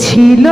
ছিল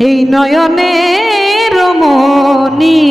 এই নয়নের মনি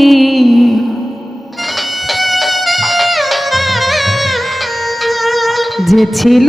যে ছিল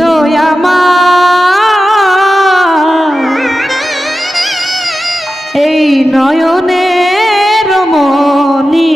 এই নয়নের মনি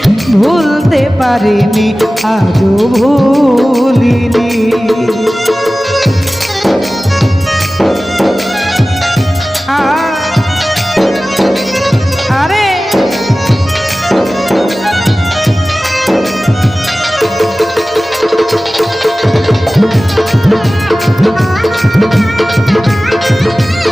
ভুলতে পারিনি আজও ভুলিনি।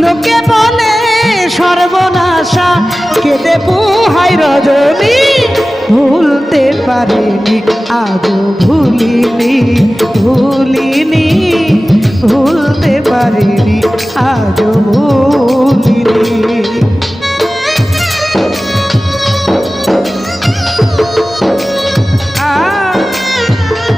লোকে বলে সর্বনাশা কেটে পুহাই রজনী, ভুলতে পারিনি, আজও ভুলিনি ভুলিনি, ভুলতে পারিনি, আজও ভুলিনি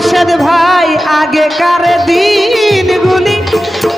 খোরশেদ ভাই, আগেকার দিনগুলি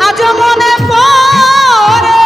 আজ মনে পড়ে।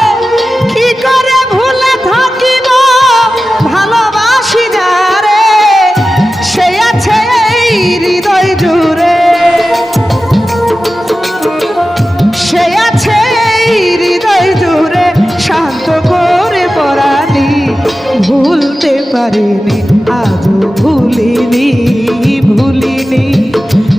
কি করে ভুলে থাকিব? ভালোবাসি যারে সে আছে এই হৃদয় জুড়ে। সে আছে এই হৃদয় জুড়ে, শান্ত করে পড়ানি, ভুলতে পারিনি।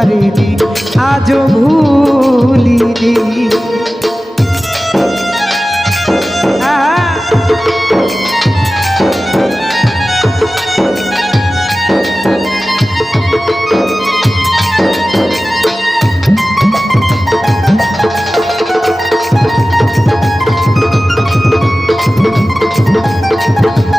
পারিনি আজও ভুলিনি।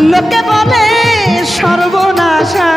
লোকে বলে সর্বনাশা।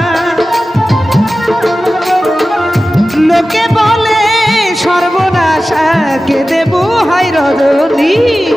লোকে বলে সর্বনাশা কে দেব হাই রজনী।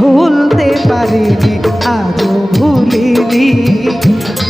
ভুলতে পারিনি, আজও ভুলিনি।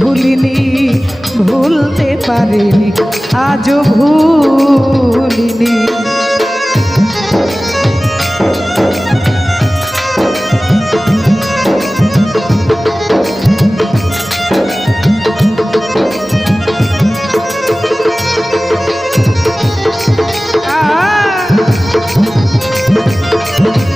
ভুলিনি, ভুলতে পারিনি, আজও ভুলিনি।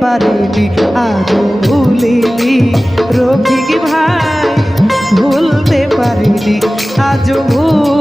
পারিনি আজও ভুলিনি। রফিক ভাই ভুলতে পারিনি আজও ভুলিনি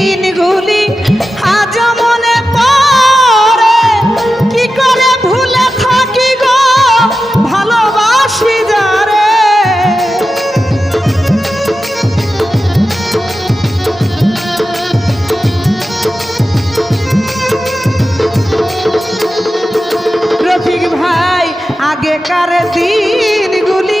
আগেকার দিনগুলি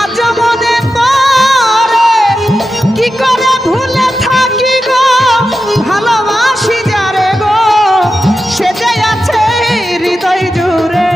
আজ মনে পড়ে। কি করে ভুলে থাকি গো? ভালোবাসি যারে গো? সে যে আছে হৃদয় জুড়ে।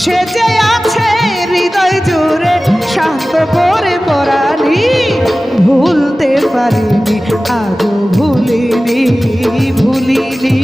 সে যে আছে হৃদয় জুড়ে, শান্ত করে পড়ানি ভুলতে পারিনি আজও ভুলিনি ভুলিনি।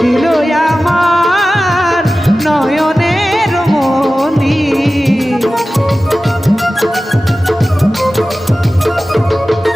ছিল আমার নয়নের মনি।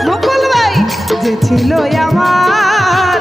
মুকুল ভাই, যে ছিল আমার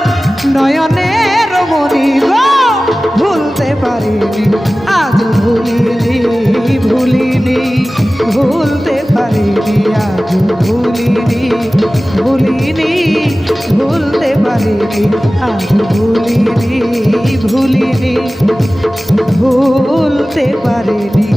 নয়নের মনি গো, ভুলতে পারিনি আজ ভুলিনি ভুলিনি, ভুলতে পারিনি আজ ভুলিনি। ভুলিনি ভুলতে পারিনি আজ ভুলিনি ভুলিনি ভুলতে পারিনি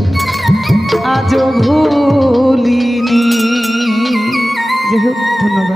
আজও ভুলিনি। যেহেতু ধন্যবাদ।